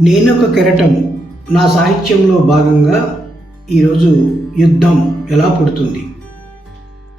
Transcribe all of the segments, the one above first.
నేనొక కెరటం. నా సాహిత్యంలో భాగంగా ఈరోజు యుద్ధం ఎలా పుడుతుంది?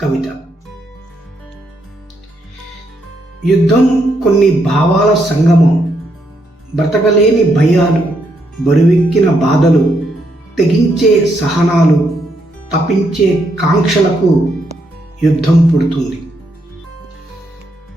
కవిత. యుద్ధం కొన్ని భావాల సంగమం. బ్రతకలేని భయాలు బరువెక్కిన బాధలు తెగించే సహనాలు తపించే కాంక్షలకు యుద్ధం పుడుతుంది.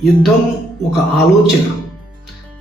యుద్ధం ఒక ఆలోచన.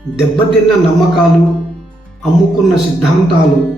దెబ్బతిన్న నమ్మకాలు అమ్ముకున్న సిద్ధాంతాలు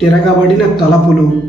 తిరగబడిన తలపులు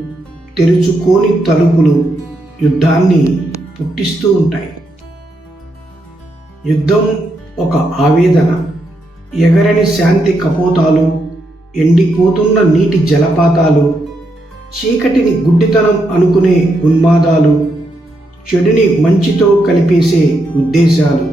తెరుచుకోని తలుపులు యుద్ధాన్ని పుట్టిస్తూ ఉంటాయి. యుద్ధం ఒక ఆవేదన. ఎగరని శాంతి కపోతాలు ఎండిపోతున్న నీటి జలపాతాలు చీకటిని గుడ్డితనం అనుకునే ఉన్మాదాలు చెడుని మంచితో కలిపేసే ఉద్దేశాలు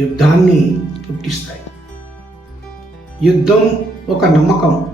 యుద్ధాన్ని పుట్టిస్తాయి. యుద్ధం ఒక నమ్మకం.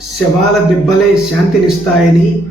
శవాల దెబ్బలే శాంతినిస్తాయని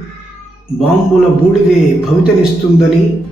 బాంబుల బూడిదే భవితనిస్తుందని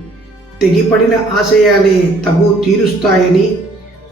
తెగిపడిన ఆశయాలే తగు తీరుస్తాయని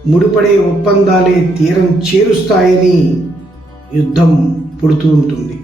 ముడిపడే ఒప్పందాలే తీరం చేరుస్తాయని యుద్ధం పుడుతూ ఉంటుంది.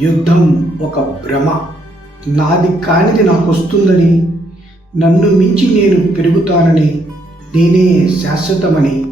యుద్ధం ఒక భ్రమ. నాది కానిది నాకు వస్తుందని నన్ను మించి నేను పెరుగుతానని నేనే శాశ్వతమని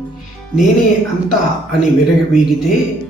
నేనే అంతా అని విరగవీగితే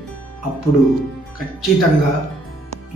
అప్పుడు ఖచ్చితంగా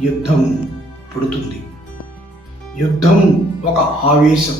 యుద్ధం పుడుతుంది. యుద్ధం ఒక ఆవేశం.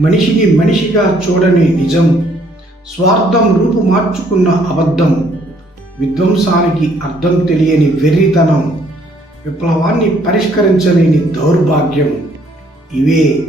మనిషిని మనిషిగా చూడని నిజం స్వార్థం రూపు మార్చుకున్న అబద్ధం విధ్వంసానికి అర్థం తెలియని వెర్రితనం విప్లవాన్ని పరిష్కరించలేని దౌర్భాగ్యం ఇవే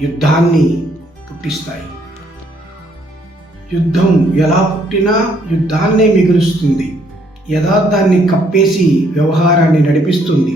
యుద్ధాన్ని పుట్టిస్తాయి. యుద్ధం ఎలా పుట్టినా యుద్ధాన్నే మిగులుస్తుంది. యథార్థాన్ని కప్పేసి వ్యవహారాన్ని నడిపిస్తుంది.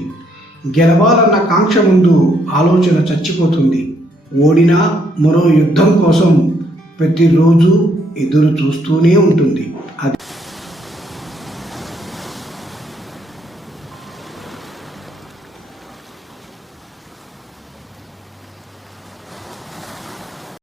గెలవాలన్న కాంక్ష ముందు ఆలోచన చచ్చిపోతుంది. ఓడినా మరో యుద్ధం కోసం ప్రతిరోజు ఎదురు చూస్తూనే ఉంటుంది. అది